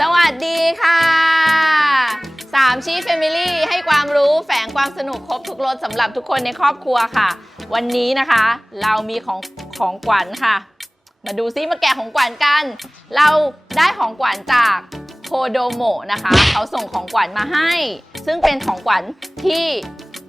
สวัสดีค่ะสามชีแฟมิลี่ให้ความรู้แฝงความสนุกครบทุกรสสำหรับทุกคนในครอบครัวค่ะ วันนี้นะคะ เรามีของของขวัญค่ะ มาดูซิมาแกะของขวัญกัน เราได้ของขวัญจากโคโดโมนะคะ เขาส่งของขวัญมาให้ ซึ่งเป็นของขวัญที่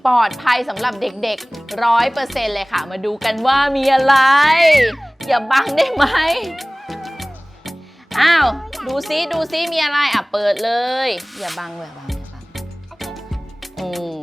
ปลอดภัยสำหรับเด็กๆร้อยเปอร์เซ็นต์เลยค่ะ มาดูกันว่ามีอะไร อย่าบังได้ไหม ดูซิดูซิมีอะไรอะเปิดเลย อย่าบังอย่าบังอย่าบังอืม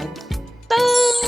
ตึ้ง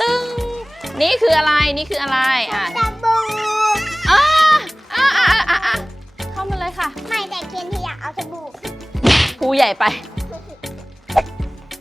ตึ้งนี่คืออะไรนี่คืออะไรอะสบู่อ่าอ่าอ่าอ่าอ่าเข้ามาเลยค่ะ ไม่แต่เคนที่อยากเอาสบู่ภูใหญ่ไป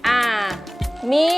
อ่า มี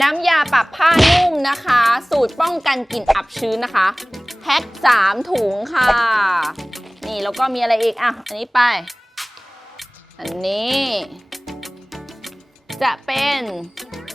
น้ำยาปรับผ้านุ่มนะคะ สูตรป้องกันกลิ่นอับชื้นนะคะ แพ็ค3ถุงค่ะ นี่แล้วก็มีอะไรอีกอะอันนี้ไป อันนี้ จะเป็น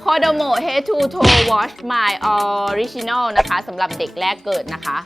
Kodomo Head to Toe Wash My Original นะคะสำหรับเด็กแรกเกิดนะคะ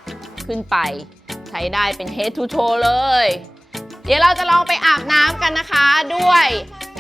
ขึ้นไปใช้ได้เป็น Head to Toe เลย เดี๋ยวเราจะลองไปอาบน้ำกันนะคะด้วย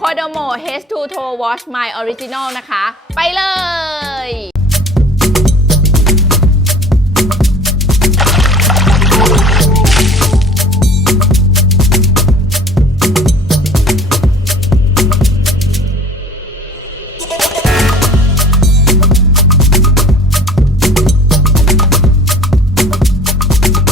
Kodomo Head to Toe Wash My Original นะคะ ไปเลย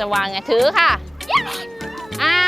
จะวางไงถือค่ะ อ่า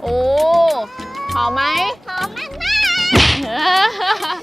โอ้หอมไหมหอมมากมาก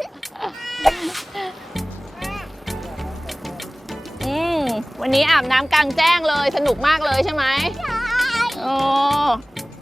อืมวันนี้อาบน้ำกลางแจ้งเลยสนุกมากเลยใช่ไหมใช่โอ้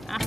อะ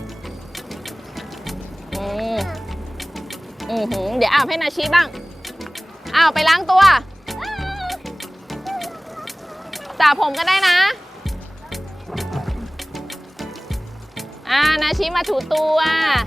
อืมอือหือเดี๋ยวอาบให้นาชีบ้างอ้าวไปล้างตัวสระผมก็ได้นะ อ่านาชีมาถูตัว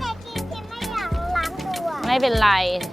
แต่กินที่ไม่อยากล้างตัวไม่เป็นไร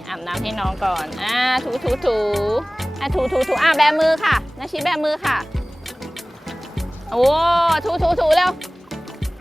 อาบน้ำให้น้องก่อนอ่าถูถูถูอะถูถูถูอะแบมือค่ะ นาชีแบมือค่ะ โอ้ถูถูถูเร็ว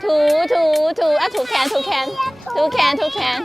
ถูถูถูอะถูแขนถูแขนถูแขนถูแขน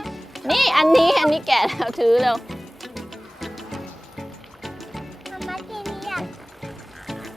นี่อันนี้อันนี้แกะแล้วถือเร็วทำไมกินอยาก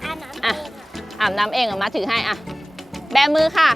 อ่านน้ำอะเองอะอาบน้ำเองเหรอมาถือให้อะ แบมือค่ะ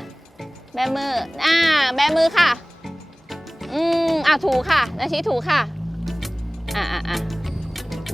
แบมือ อ่า แบมือค่ะ อืมอะถูค่ะนาชีถูค่ะ อะอะอะ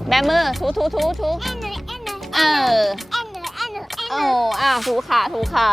แบมือ ถูถูถูถูแอนเอเออเออโอ้อะถูขาถูขา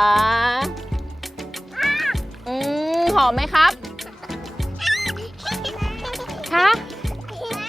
อืมหอมไหมครับ คะ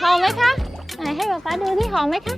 หอมไหมคะ ไหนให้ป๊าป๊าดูที่หอมไหมคะ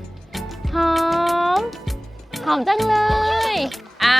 หอม หอมจังเลย อ่า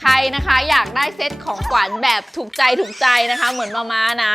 ใครนะคะอยากได้เซตของขวัญแบบถูกใจถูกใจนะคะ เหมือนมามานะ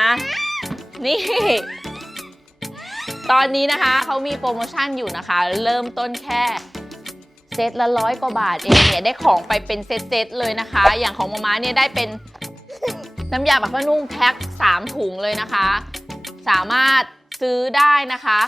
นี่ ตอนนี้นะคะเขามีโปรโมชั่นอยู่นะคะ เริ่มต้นแค่เซตละร้อยกว่าบาทเองเนี่ยได้ของไปเป็นเซตๆเลยนะคะ อย่างของมาม่าเนี่ยได้เป็นน้ำยาปรับผ้านุ่มแพ็ค3ถุงเลยนะคะ สามารถซื้อได้นะคะ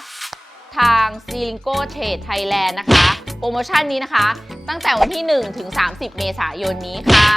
ทางซีลิงโกเทรดไทยแลนด์นะคะ โปรโมชั่นนี้นะคะ ตั้งแต่วันที่ 1 ถึง 30 เมษายนนี้ค่ะ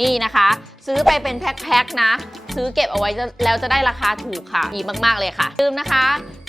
นี่นะคะ ซื้อไปเป็นแพ็คๆนะ ซื้อเก็บเอาไว้แล้วจะได้ราคาถูกค่ะ ดีมากๆเลยค่ะลืมนะคะ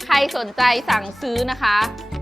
ใครสนใจสั่งซื้อนะคะ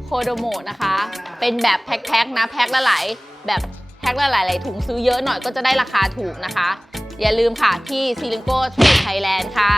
โคโดโมนะคะ เป็นแบบแพ็คๆนะแพ็คละหลายแบบแพ็คละหลายๆถุงซื้อเยอะหน่อยก็จะได้ราคาถูกนะคะอย่าลืมค่ะที่ซีลิงโกเทรดไทยแลนด์ค่ะ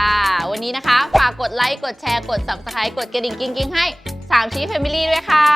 วันนี้นะคะ ฝากกดไลค์ กดแชร์ กด subscribe กดกระดิ่งกิ้งๆให้ 3 ชี้ Family ด้วยค่ะ